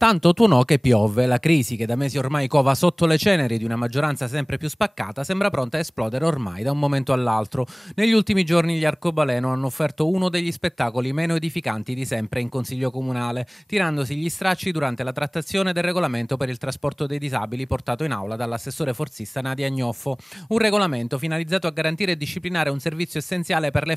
Tanto tuonò che piove, la crisi che da mesi ormai cova sotto le ceneri di una maggioranza sempre più spaccata sembra pronta a esplodere ormai da un momento all'altro. Negli ultimi giorni gli arcobaleno hanno offerto uno degli spettacoli meno edificanti di sempre in Consiglio Comunale, tirandosi gli stracci durante la trattazione del regolamento per il trasporto dei disabili portato in aula dall'assessore forzista Nadia Gnoffo. Un regolamento finalizzato a garantire e disciplinare un servizio essenziale per le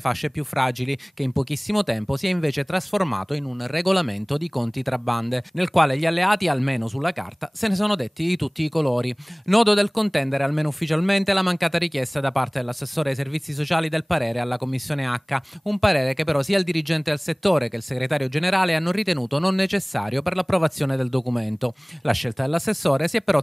fasce più fragili, che in pochissimo tempo si è invece trasformato in un regolamento di conti tra bande, nel quale gli alleati, almeno sulla carta, se ne sono detti di tutti i colori. Nodo del contendere, almeno ufficialmente, la mancata richiesta da parte dell'assessore ai servizi sociali del parere alla Commissione H, un parere che però sia il dirigente del settore che il segretario generale hanno ritenuto non necessario per l'approvazione del documento. La scelta dell'assessore si è però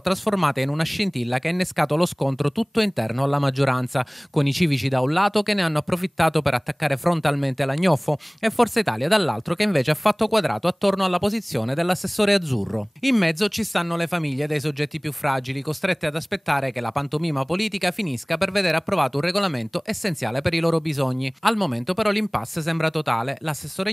trasformata in una scintilla che ha innescato lo scontro tutto interno alla maggioranza, con i civici da un lato che ne hanno approfittato per attaccare frontalmente l'agnoffo e Forza Italia dall'altro che invece ha fatto quadrato attorno alla posizione dell'assessore azzurro. In mezzo ci stanno le famiglie dei soggetti più fragili, costrette ad aspettare che la pantomima politica finisca per vedere approvato un regolamento essenziale per i loro bisogni. Al momento però l'impasse sembra totale, l'assessore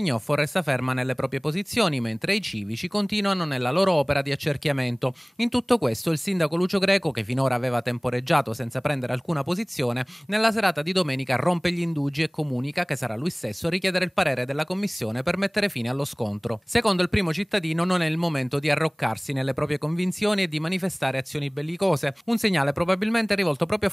Gnoffo resta ferma nelle proprie posizioni, mentre i civici continuano nella loro opera di accerchiamento. In tutto questo il sindaco Lucio Greco, che finora aveva temporeggiato senza prendere alcuna posizione, nella serata di domenica rompe gli indugi e comunica che sarà lui stesso a richiedere il parere della commissione per mettere fine allo scontro. Secondo il primo cittadino non è il momento momento di arroccarsi nelle proprie convinzioni e di manifestare azioni bellicose, un segnale probabilmente rivolto proprio a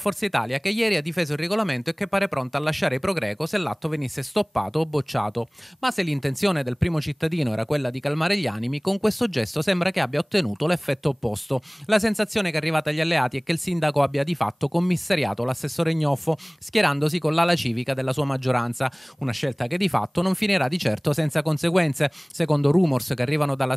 Forza Italia che ieri ha difeso il regolamento e che pare pronta a lasciare i progreco se l'atto venisse stoppato o bocciato. Ma se l'intenzione del primo cittadino era quella di calmare gli animi, con questo gesto sembra che abbia ottenuto l'effetto opposto. La sensazione che è arrivata agli alleati è che il sindaco abbia di fatto commissariato l'assessore Gnoffo, schierandosi con l'ala civica della sua maggioranza, una scelta che di fatto non finirà di certo senza conseguenze. Secondo rumors che arrivano dalla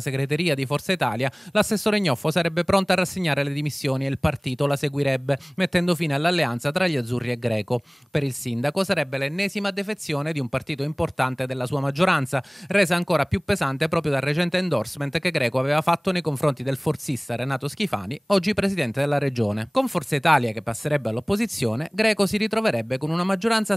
segreteria di di Forza Italia, l'assessore Gnoffo sarebbe pronto a rassegnare le dimissioni e il partito la seguirebbe, mettendo fine all'alleanza tra gli azzurri e Greco. Per il sindaco sarebbe l'ennesima defezione di un partito importante della sua maggioranza, resa ancora più pesante proprio dal recente endorsement che Greco aveva fatto nei confronti del forzista Renato Schifani, oggi presidente della regione. Con Forza Italia che passerebbe all'opposizione, Greco si ritroverebbe con una maggioranza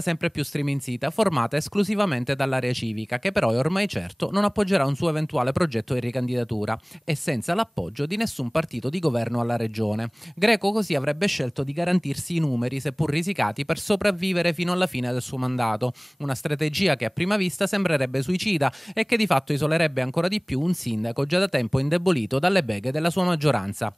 sempre più striminzita, formata esclusivamente dall'area civica, che però è ormai certo non appoggerà un suo eventuale progetto di ricandidatura e senza l'appoggio di nessun partito di governo alla regione. Greco così avrebbe scelto di garantirsi i numeri, seppur risicati, per sopravvivere fino alla fine del suo mandato, una strategia che a prima vista sembrerebbe suicida e che di fatto isolerebbe ancora di più un sindaco già da tempo indebolito dalle beghe della sua maggioranza.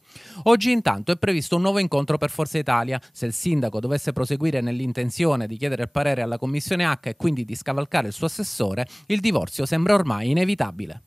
Oggi intanto è previsto un nuovo incontro per Forza Italia. Se il sindaco dovesse proseguire nell'intenzione di chiedere il parere alla Commissione H e quindi di scavalcare il suo assessore, il divorzio sembra ormai inevitabile.